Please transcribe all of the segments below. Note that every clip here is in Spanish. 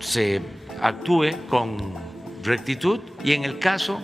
se actúe con rectitud y en el caso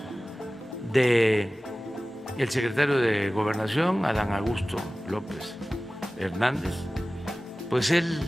de el secretario de Gobernación, Adán Augusto López Hernández, pues él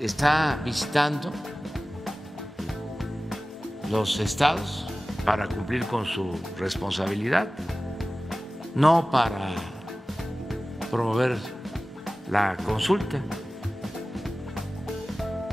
está visitando los estados para cumplir con su responsabilidad, no para promover la consulta,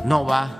no va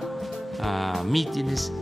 a mítines,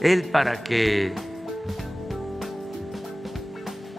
él para que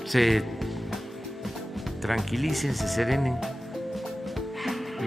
se tranquilicen, se serenen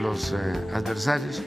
los eh, adversarios,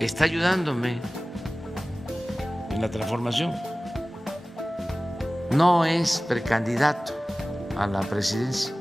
está ayudándome en la transformación. No es precandidato a la presidencia.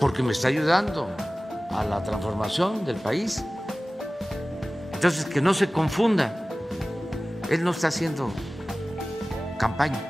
Porque me está ayudando a la transformación del país. Entonces, que no se confunda. Él no está haciendo campaña.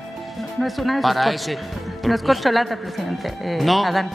No es una para ese No es corcholata, presidente. Eh, no, Adán.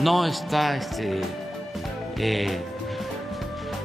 no está este, eh,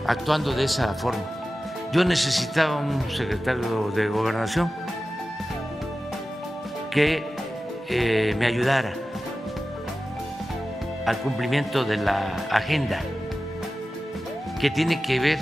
actuando de esa forma. Yo necesitaba un secretario de gobernación que eh, me ayudara al cumplimiento de la agenda que tiene que ver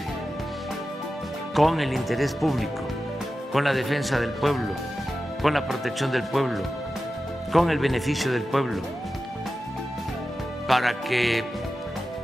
con el interés público, con la defensa del pueblo, con la protección del pueblo, con el beneficio del pueblo, para que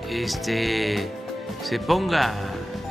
este, se ponga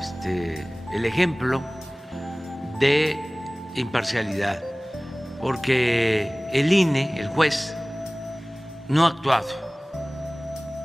este, el ejemplo de imparcialidad, porque el INE, el juez, no ha actuado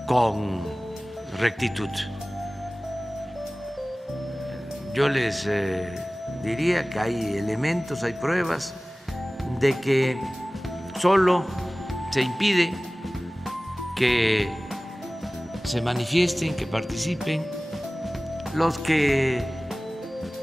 con rectitud. Yo les eh, diría que hay elementos, hay pruebas de que solo se impide que se manifiesten, que participen los que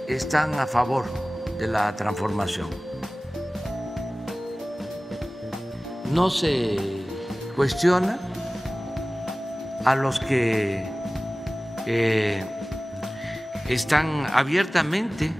están a favor de la transformación. No se cuestiona a los que eh, están abiertamente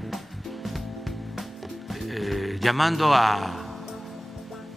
eh, llamando a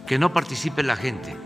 que no participe la gente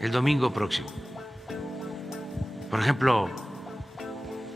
el domingo próximo. Por ejemplo,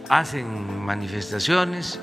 hacen manifestaciones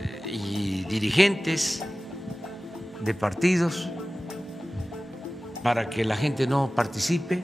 eh, y dirigentes de partidos para que la gente no participe.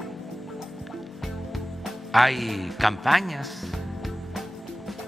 Hay campañas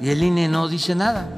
y el INE no dice nada.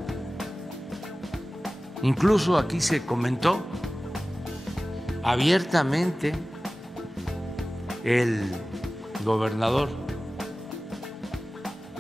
Incluso aquí se comentó abiertamente el gobernador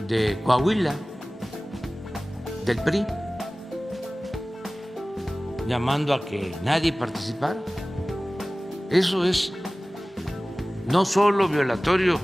de Coahuila, del PRI, llamando a que nadie participara. Eso es no solo violatorio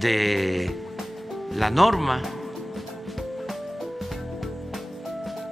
de la norma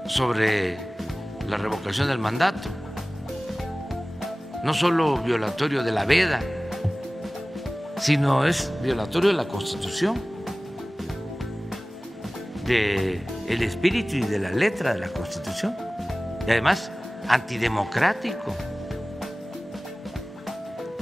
sobre la revocación del mandato, no solo violatorio de la veda, sino es violatorio de la Constitución, del el espíritu y de la letra de la Constitución, y además antidemocrático.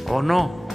¿O no?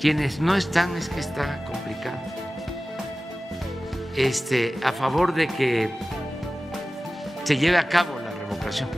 Quienes no están, es que está Este, a favor de que se lleve a cabo la revocación.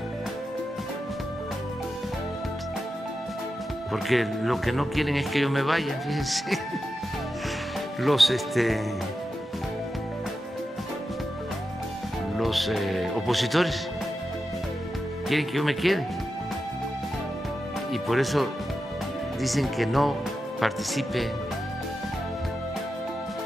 Porque lo que no quieren es que yo me vaya, fíjense. Los este los eh, opositores quieren que yo me quede. Y por eso dicen que no participe.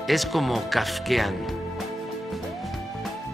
Es como kafkeano.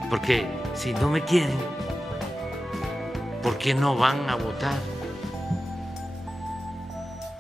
Porque si no me quieren, ¿por qué no van a votar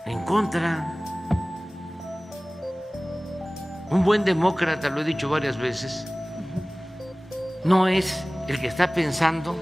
en contra? Un buen demócrata, lo he dicho varias veces, no es el que está pensando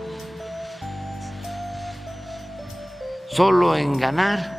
solo en ganar,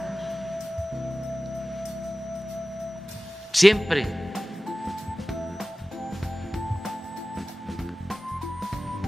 siempre.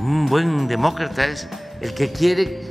Un buen demócrata es el que quiere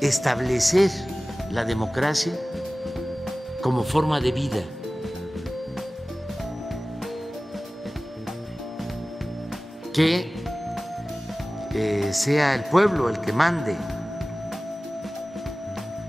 establecer la democracia como forma de vida. Que eh, sea el pueblo el que mande,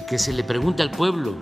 que se le pregunte al pueblo,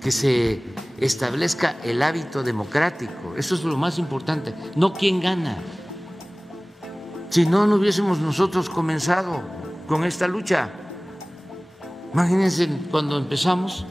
que se establezca el hábito democrático. Eso es lo más importante, no quién gana. Si no, no hubiésemos nosotros comenzado con esta lucha. Imagínense cuando empezamos,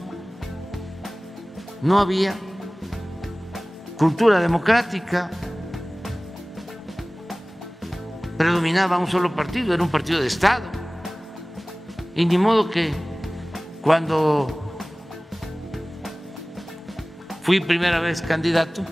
no había cultura democrática, predominaba un solo partido, era un partido de Estado. Y ni modo que cuando fui primera vez candidato,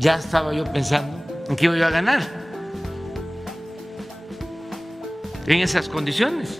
ya estaba yo pensando en que iba a ganar en esas condiciones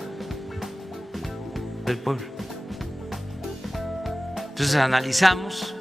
del pueblo. Entonces analizamos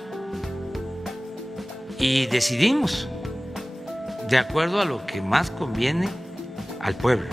y decidimos de acuerdo a lo que más conviene al pueblo.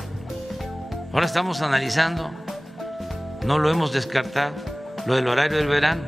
Ahora estamos analizando, no lo hemos descartado, lo del horario del verano,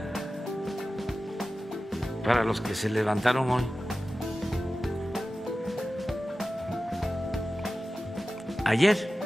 para los que se levantaron hoy. Ayer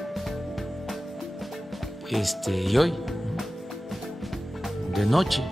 este, y hoy, de noche.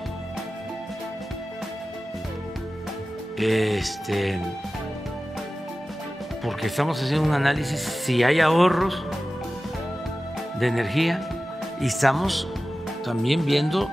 Este, porque estamos haciendo un análisis si hay ahorros de energía y estamos también viendo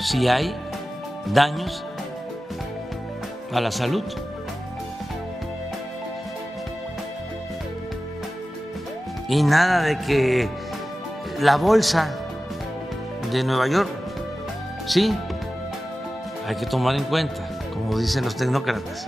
si hay daños a la salud. Y nada de que la bolsa de Nueva York, sí, hay que tomar en cuenta, como dicen los tecnócratas,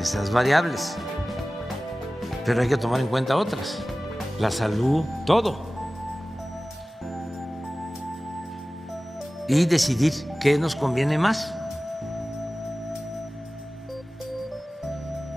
esas variables, pero hay que tomar en cuenta otras, la salud, todo. Y decidir qué nos conviene más.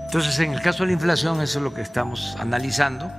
Entonces, en el caso de la inflación, eso es lo que estamos analizando,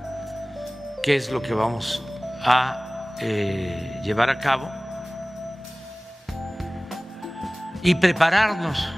qué es lo que vamos a eh, llevar a cabo y prepararnos,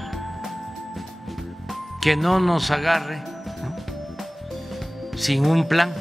que no nos agarre sin un plan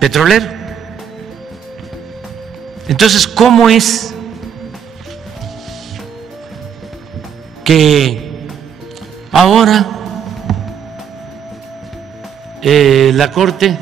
petrolero. Entonces, ¿cómo es que ahora eh, la Corte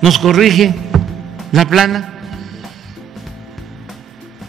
nos corrige? La plana,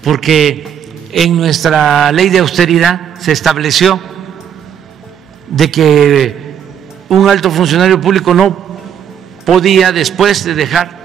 porque en nuestra ley de austeridad se estableció de que un alto funcionario público no podía, después de dejar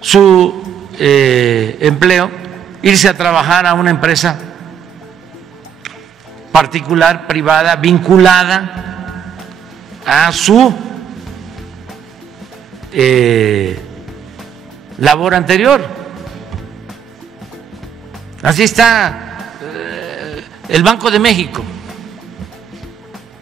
su eh, empleo, irse a trabajar a una empresa particular, privada, vinculada a su eh, labor anterior. Así está eh, el Banco de México.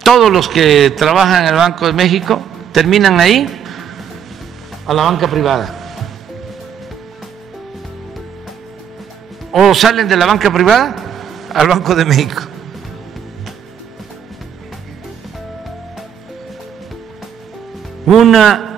Todos los que trabajan en el Banco de México terminan ahí a la banca privada. O salen de la banca privada al Banco de México. Una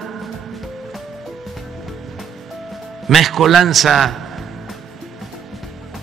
mezcolanza,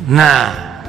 una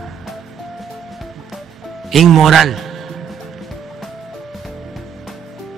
inmoral,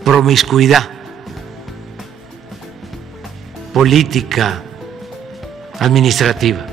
promiscuidad política, administrativa.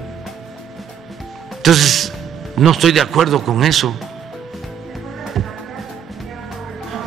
Entonces, no estoy de acuerdo con eso.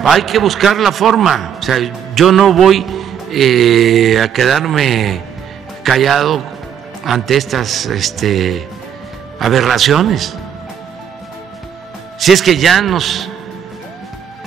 Hay que buscar la forma. O sea, yo no voy eh, a quedarme callado ante estas este, aberraciones. Si es que ya nos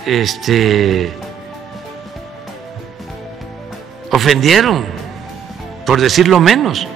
este, ofendieron, por decirlo menos,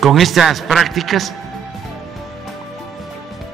con estas prácticas,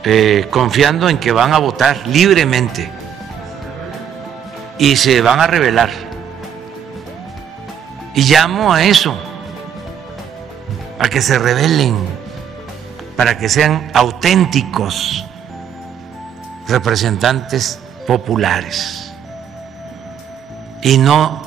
eh, confiando en que van a votar libremente y se van a rebelar. Y llamo a eso, a que se rebelen, para que sean auténticos representantes populares y no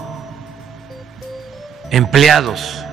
empleados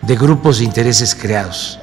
de grupos de intereses creados,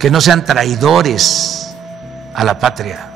que no sean traidores a la patria.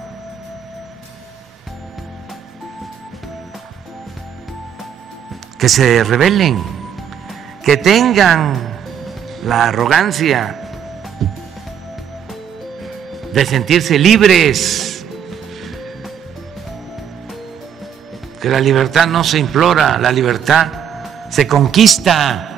Que se rebelen, que tengan la arrogancia de sentirse libres, que la libertad no se implora, la libertad se conquista.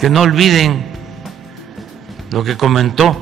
Que no olviden lo que comentó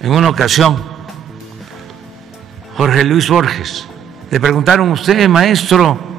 en una ocasión Jorge Luis Borges. Le preguntaron, usted, maestro,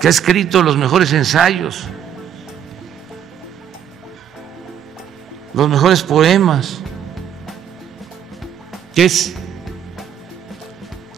que ha escrito los mejores ensayos, los mejores poemas, que es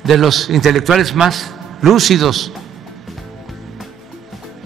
de los intelectuales más lúcidos,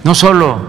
no solo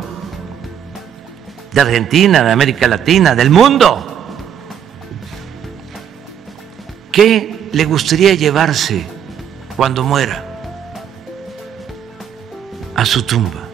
de Argentina, de América Latina, del mundo. ¿Qué le gustaría llevarse cuando muera a su tumba?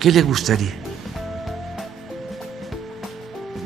¿Qué le gustaría?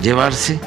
Llevarse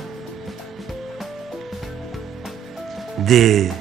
de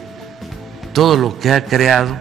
todo lo que ha creado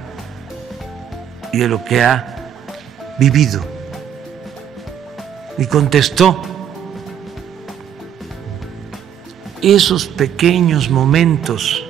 y de lo que ha vivido. Y contestó, esos pequeños momentos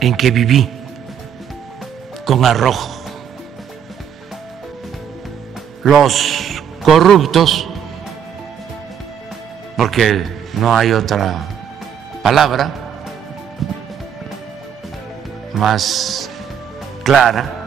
en que viví con arrojo. Los corruptos, porque no hay otra palabra, más clara,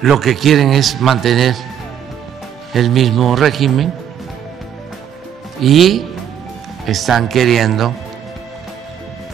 lo que quieren es mantener el mismo régimen y están queriendo,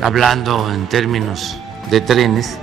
hablando en términos de trenes,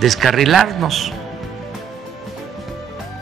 descarrilarnos,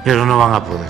pero no van a poder.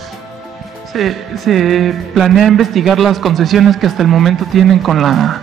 Se, se planea investigar las concesiones que hasta el momento tienen con la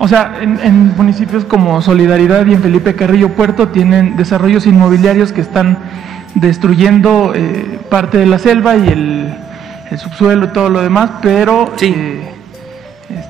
o sea, en, municipios como Solidaridad y en Felipe Carrillo Puerto tienen desarrollos inmobiliarios que están destruyendo eh, parte de la selva y el, subsuelo y todo lo demás, pero eh,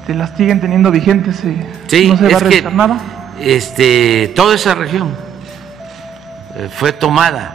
este, las siguen teniendo vigentes. Eh, no se va a realizar nada. Este, toda esa región fue tomada.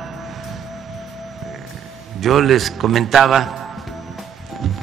Yo les comentaba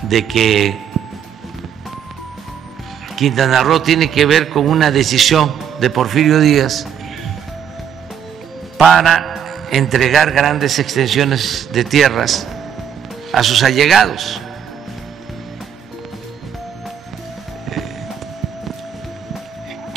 de que Quintana Roo tiene que ver con una decisión de Porfirio Díaz para entregar grandes extensiones de tierras a sus allegados.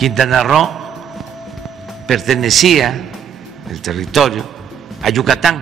Quintana Roo pertenecía, el territorio, a Yucatán.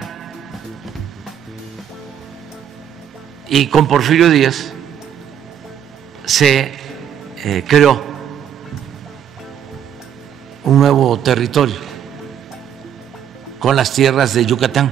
Y con Porfirio Díaz se eh, creó un nuevo territorio con las tierras de Yucatán.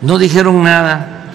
No dijeron nada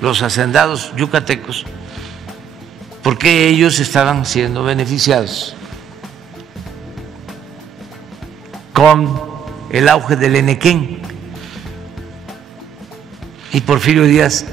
los hacendados yucatecos porque ellos estaban siendo beneficiados con el auge del Enequén y Porfirio Díaz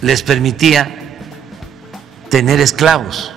les permitía tener esclavos.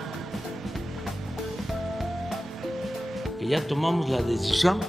Que ya tomamos la decisión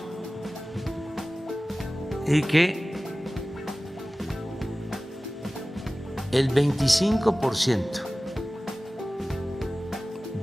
y que el 25%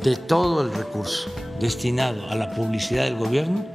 de todo el recurso destinado a la publicidad del gobierno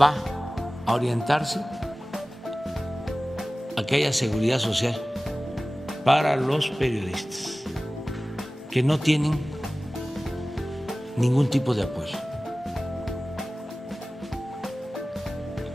va a orientarse a que haya seguridad social para los periodistas que no tienen ningún tipo de apoyo.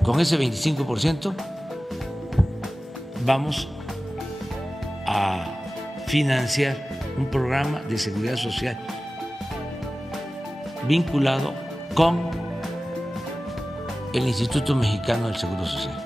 con ese 25% vamos a financiar un programa de seguridad social vinculado con el Instituto Mexicano del Seguro Social,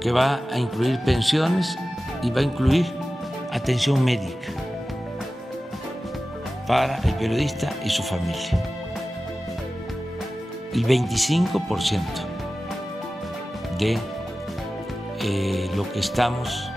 que va a incluir pensiones y va a incluir atención médica para el periodista y su familia. El 25% de eh, lo que estamos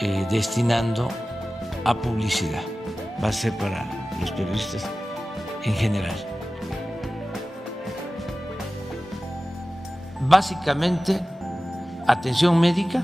eh, destinando a publicidad va a ser para los periodistas en general. Básicamente, atención médica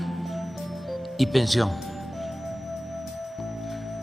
y pensión.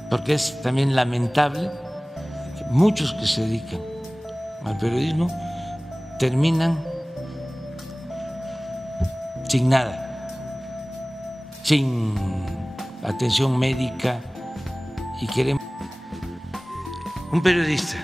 Porque es también lamentable que muchos que se dedican al periodismo terminan sin nada, sin atención médica y queremos un periodista.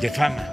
De fama,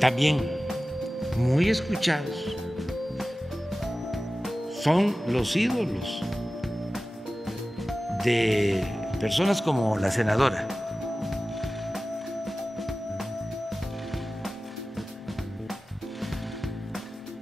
también muy escuchados, son los ídolos de personas como la senadora.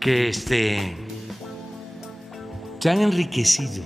que este, se han enriquecido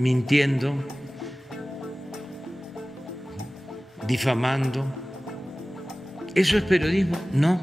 mintiendo, difamando. ¿Eso es periodismo? No.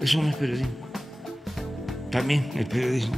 Eso no es periodismo. También el periodismo.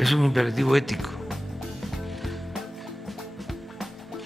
Es un imperativo ético.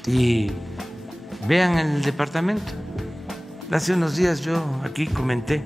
Y vean el departamento. Hace unos días yo aquí comenté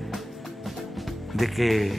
de que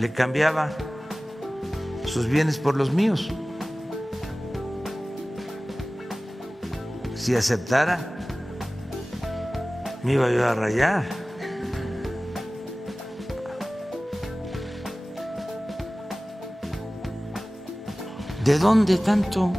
le cambiaba sus bienes por los míos. Si aceptara, me iba yo a rayar. ¿De dónde tanto?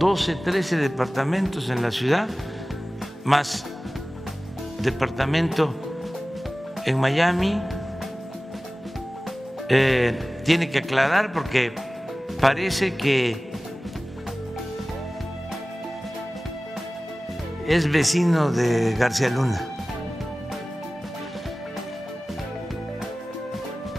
12, 13 departamentos en la ciudad, más departamento en Miami. Eh, tiene que aclarar porque parece que es vecino de García Luna.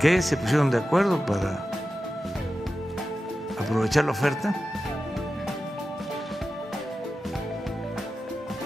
que se pusieron de acuerdo para aprovechar la oferta.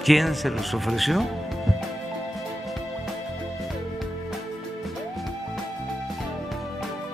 ¿Quién se los ofreció?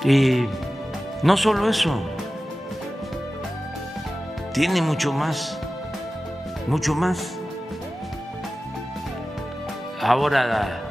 Y no solo eso, tiene mucho más, mucho más. Ahora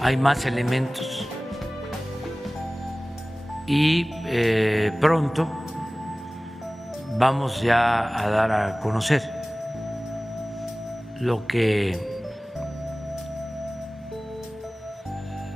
hay más elementos y eh, pronto vamos ya a dar a conocer lo que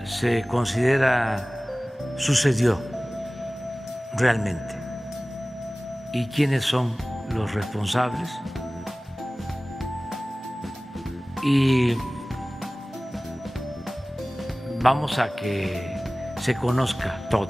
se considera sucedió realmente y quiénes son los responsables y vamos a que se conozca todo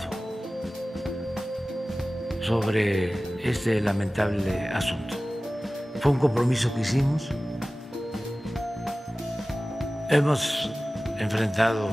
sobre este lamentable asunto. Fue un compromiso que hicimos. Hemos enfrentado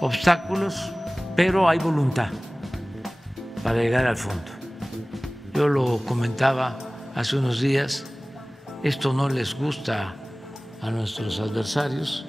obstáculos, pero hay voluntad para llegar al fondo. Yo lo comentaba hace unos días, esto no les gusta a nuestros adversarios,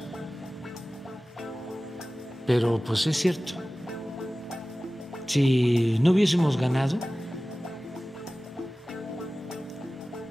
pero pues es cierto. Si no hubiésemos ganado,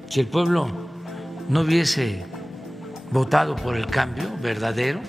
si el pueblo no hubiese votado por el cambio verdadero,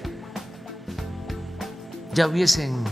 ya hubiesen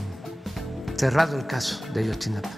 cerrado el caso de Ayotzinapa.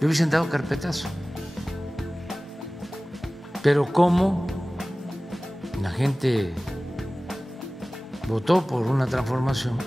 Le hubiesen dado carpetazo. Pero como la gente votó por una transformación,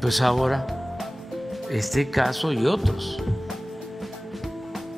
pues ahora este caso y otros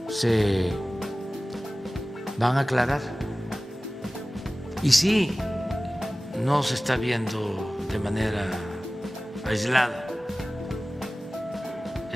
se van a aclarar. Y sí, no se está viendo de manera aislada.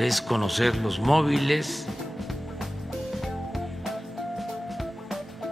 Es conocer los móviles,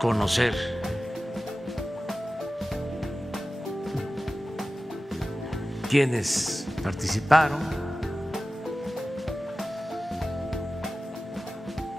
conocer quienes participaron,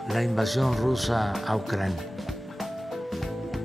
la invasión rusa a Ucrania,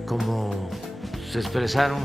como se expresaron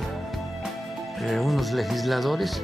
eh, unos legisladores,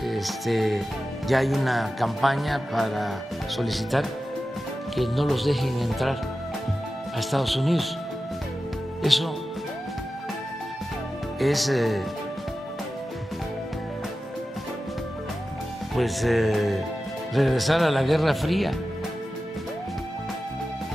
este, ya hay una campaña para solicitar que no los dejen entrar a Estados Unidos. Eso es eh, pues eh, regresar a la Guerra Fría,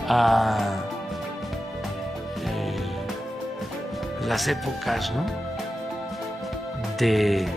a eh, las épocas de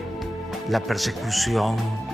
la persecución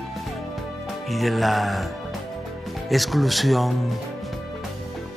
y de la exclusión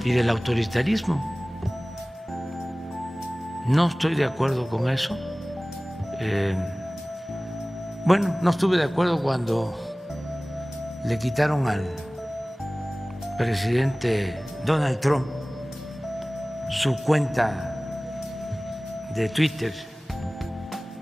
y del autoritarismo. No estoy de acuerdo con eso. Eh, bueno, no estuve de acuerdo cuando le quitaron al presidente Donald Trump su cuenta de Twitter,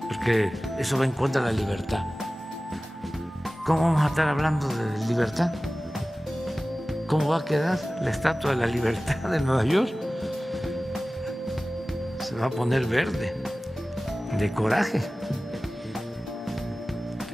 porque eso va en contra de la libertad. ¿Cómo vamos a estar hablando de libertad? ¿Cómo va a quedar la estatua de la libertad de Nueva York? Se va a poner verde, de coraje.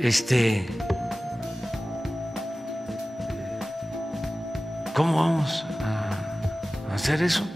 Este, ¿Cómo vamos a hacer eso?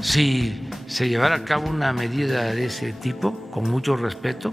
Si se llevara a cabo una medida de ese tipo, con mucho respeto,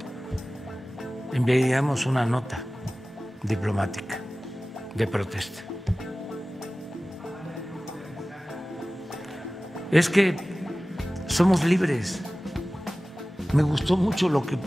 enviaríamos una nota diplomática de protesta. Es que somos libres. Me gustó mucho lo que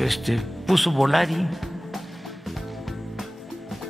este, puso Volari.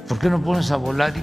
¿Por qué no pones a Volari?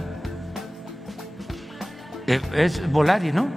Eh, es Volari, ¿no?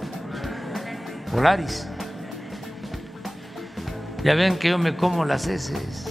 Volaris. Ya ven que yo me como las heces.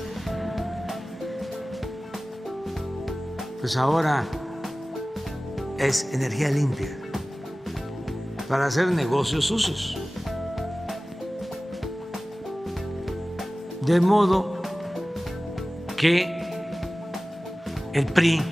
Pues ahora es energía limpia para hacer negocios sucios. De modo que el PRI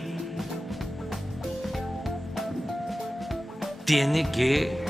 tiene que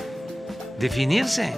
definirse.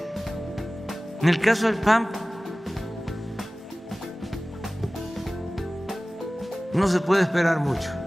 En el caso del PAN, no se puede esperar mucho.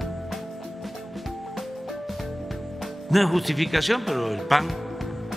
No es justificación, pero el PAN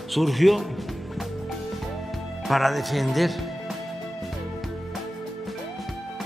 surgió para defender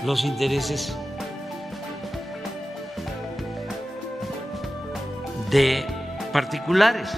los intereses de particulares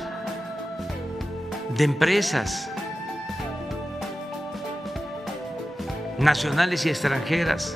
de empresas nacionales y extranjeras.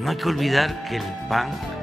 No hay que olvidar que el PAN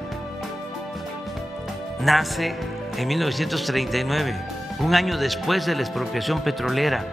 nace en 1939, un año después de la expropiación petrolera,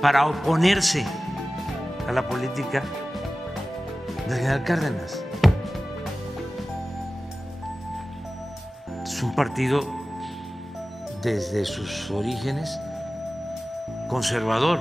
para oponerse a la política de general Cárdenas. un partido desde sus orígenes conservador.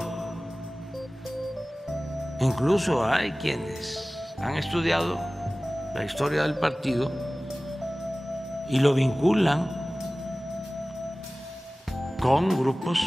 Incluso hay quienes han estudiado la historia del partido y lo vinculan con grupos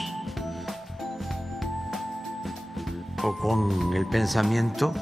o con el pensamiento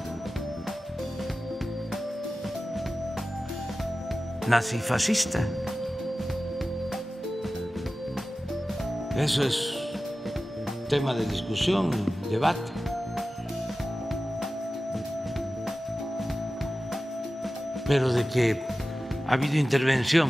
nazifascista. Eso es tema de discusión, debate. Pero de que ha habido intervención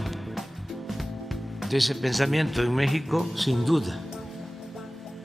de ese pensamiento en México, sin duda.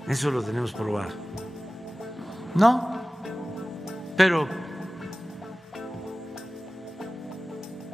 Eso lo tenemos probado. No, pero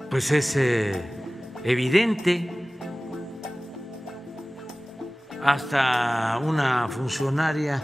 pues es eh, evidente. Hasta una funcionaria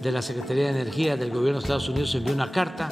de la Secretaría de Energía del Gobierno de Estados Unidos envió una carta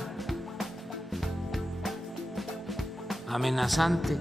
amenazante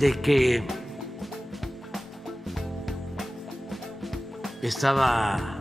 de que estaba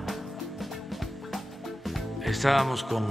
estábamos con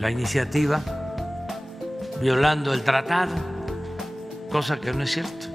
la iniciativa violando el tratado, cosa que no es cierto.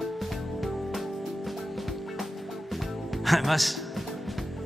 Además,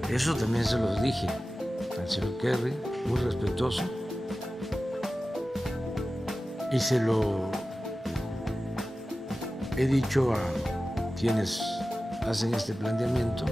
eso también se los dije al señor Kerry, muy respetuoso, y se lo he dicho a quienes hacen este planteamiento,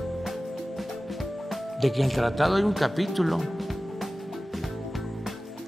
de que en el tratado hay un capítulo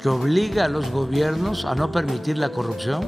que obliga a los gobiernos a no permitir la corrupción.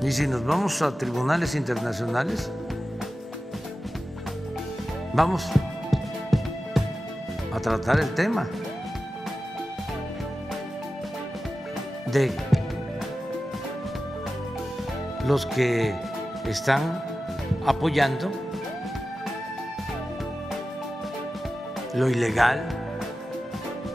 Y si nos vamos a tribunales internacionales, vamos a tratar el tema de los que están apoyando lo ilegal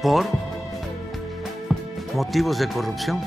por motivos de corrupción.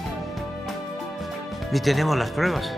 Ni tenemos las pruebas.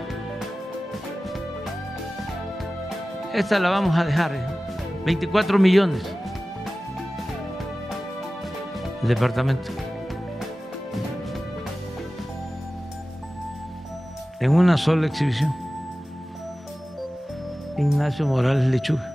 Esta la vamos a dejar, 24 ¿eh? millones. El departamento. En una sola exhibición. Ignacio Morales Lechuga.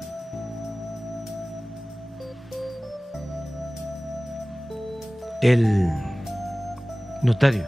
el notario.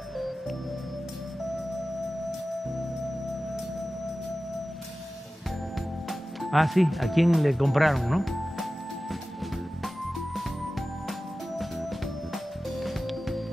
Ah, sí, a quién le compraron, ¿no?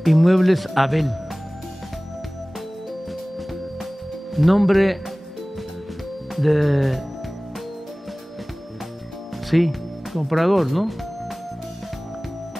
Inmuebles Abel. Nombre de... Sí, comprador, ¿no?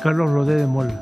Carlos Rodé de Mola.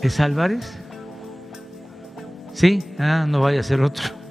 ¿Es Álvarez? Sí, ah, no vaya a ser otro.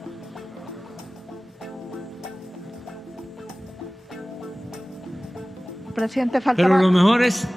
Presidente, falta. Pero lo mejor es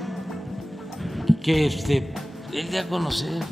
que este, él dé a conocer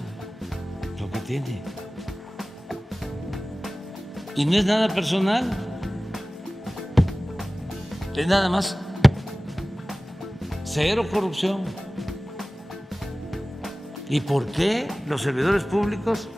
lo que tiene. Y no es nada personal, es nada más cero corrupción. ¿Y por qué los servidores públicos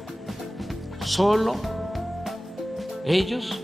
solo ellos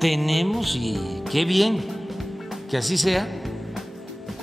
tenemos, y qué bien que así sea,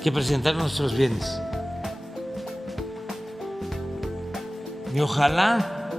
que presentar nuestros bienes? Y ojalá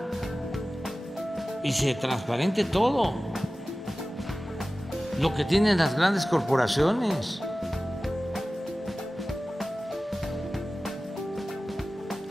y se transparente todo lo que tienen las grandes corporaciones.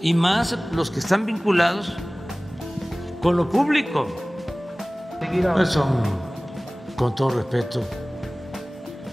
y más los que están vinculados con lo público. Pues son, con todo respeto,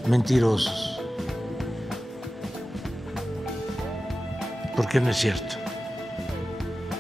mentirosos. Porque no es cierto.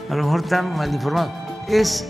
A lo mejor están mal informados. Es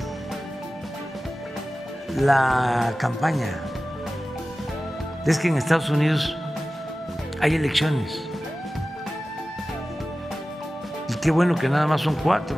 la campaña. Es que en Estados Unidos hay elecciones. Qué bueno que nada más son cuatro.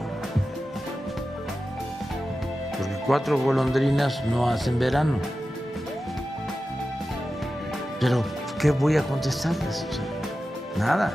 Porque cuatro golondrinas no hacen verano. Pero, ¿qué voy a contestarles? nada.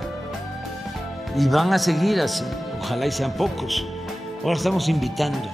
Y van a seguir así. Ojalá y sean pocos. Ahora estamos invitando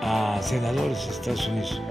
a senadores de Estados Unidos,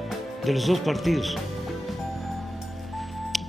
de los dos partidos,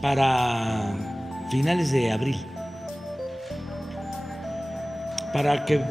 para finales de abril para que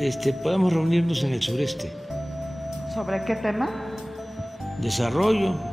este, podamos reunirnos en el sureste. ¿Sobre qué tema? Desarrollo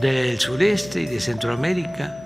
del sureste y de Centroamérica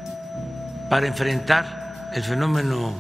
para enfrentar el fenómeno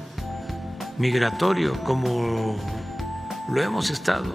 migratorio como lo hemos estado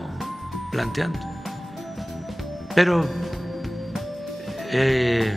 planteando. Pero eh,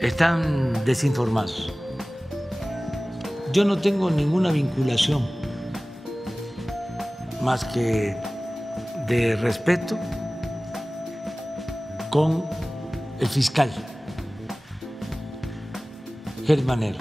están desinformados. Yo no tengo ninguna vinculación más que de respeto con el fiscal Germanero.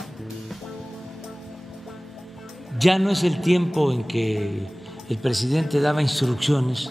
Ya no es el tiempo en que el presidente daba instrucciones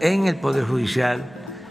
en el Poder Judicial,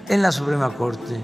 en la Suprema Corte,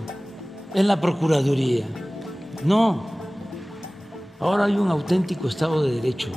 en la Procuraduría. No, ahora hay un auténtico Estado de Derecho.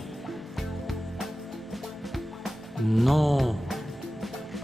No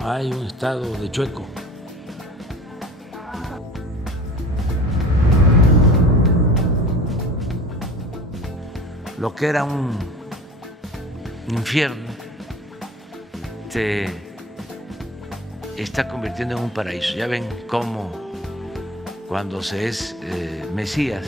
hay un Estado de chueco. Lo que era un infierno se está convirtiendo en un paraíso. Ya ven cómo cuando se es eh, Mesías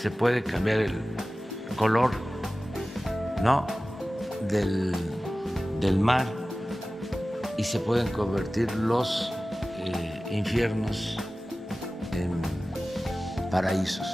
se puede cambiar el color ¿no? del, del mar y se pueden convertir los eh, infiernos en paraísos.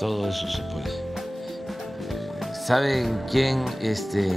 Todo eso se puede. Eh, ¿Saben quién este,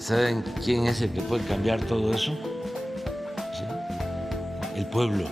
¿Saben quién es el que puede cambiar todo eso? El pueblo.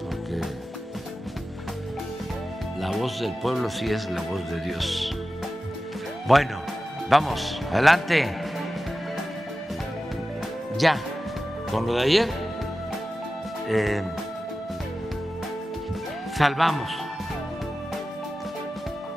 Porque la voz del pueblo sí es la voz de Dios. Bueno, vamos, adelante. Ya, con lo de ayer, eh, salvamos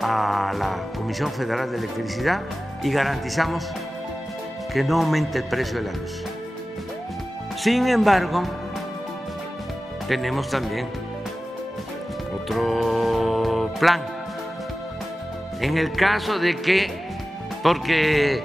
a la Comisión Federal de Electricidad y garantizamos que no aumente el precio de la luz. Sin embargo, tenemos también otro plan. En el caso de que, porque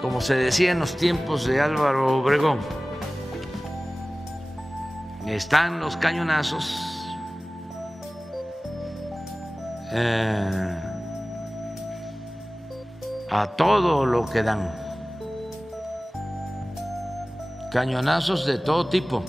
como se decía en los tiempos de Álvaro Obregón, están los cañonazos eh, a todo lo que dan. Cañonazos de todo tipo.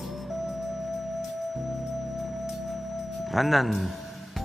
Andan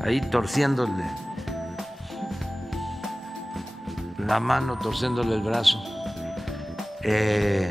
ahí torciéndole la mano, torciéndole el brazo. Eh,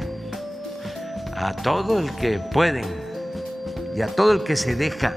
a todo el que pueden y a todo el que se deja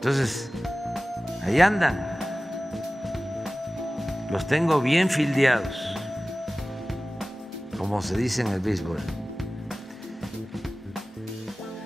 Entonces, ahí andan. Los tengo bien fildeados, como se dice en el béisbol.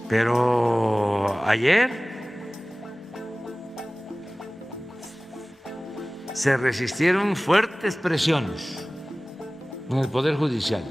Pero ayer se resistieron fuertes presiones en el Poder Judicial.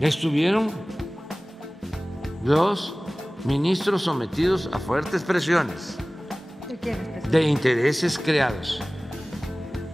Estuvieron los ministros sometidos a fuertes presiones de intereses creados,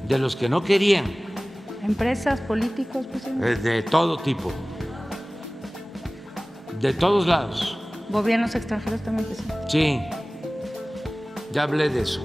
de los que no querían. Empresas, políticos, eh, de todo tipo, de todos lados. Gobiernos extranjeros también, presidente. Sí, ya hablé de eso.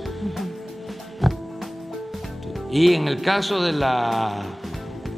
Y en el caso de la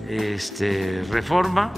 este, reforma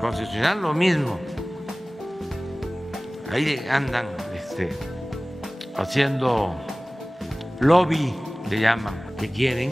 constitucional, lo mismo ahí andan este, haciendo lobby, le llaman, que quieren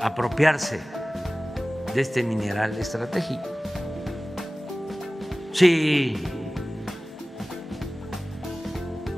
apropiarse de este mineral estratégico. Si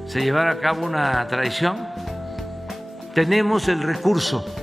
se llevara a cabo una traición, tenemos el recurso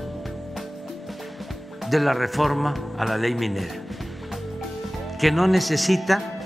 de la reforma a la ley minera, que no necesita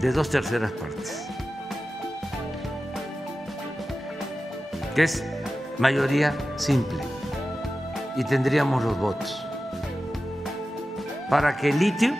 de dos terceras partes, que es mayoría simple, y tendríamos los votos para que el litio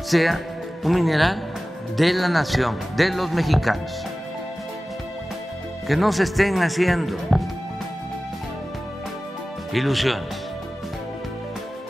sea un mineral de la nación, de los mexicanos, que no se estén haciendo ilusiones,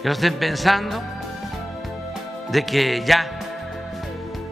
que no estén pensando de que ya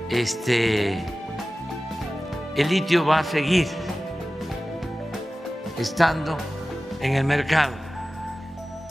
este, el litio va a seguir estando en el mercado,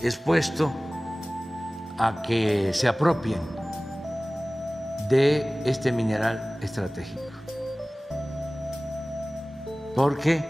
expuesto a que se apropien de este mineral estratégico. Porque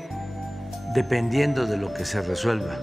dependiendo de lo que se resuelva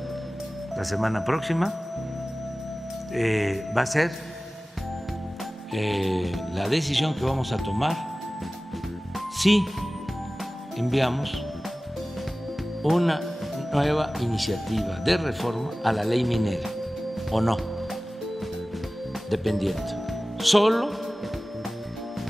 la semana próxima, eh, va a ser eh, la decisión que vamos a tomar si enviamos una nueva iniciativa de reforma a la ley minera o no, dependiendo. Solo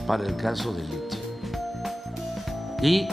para el caso del litio. Y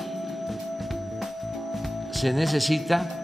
se necesita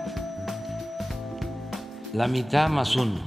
la mitad más uno.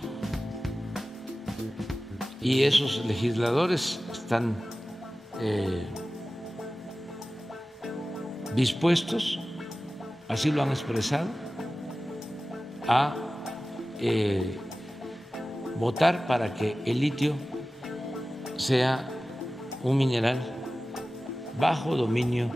Y esos legisladores están eh, dispuestos, así lo han expresado, a eh, votar para que el litio sea un mineral bajo dominio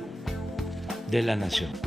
de la nación.